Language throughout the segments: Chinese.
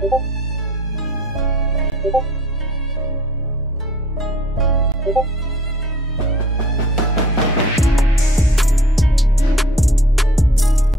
不不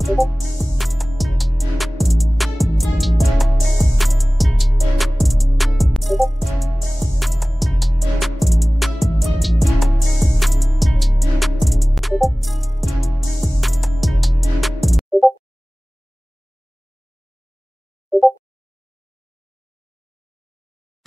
不不。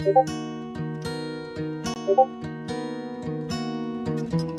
Thank you.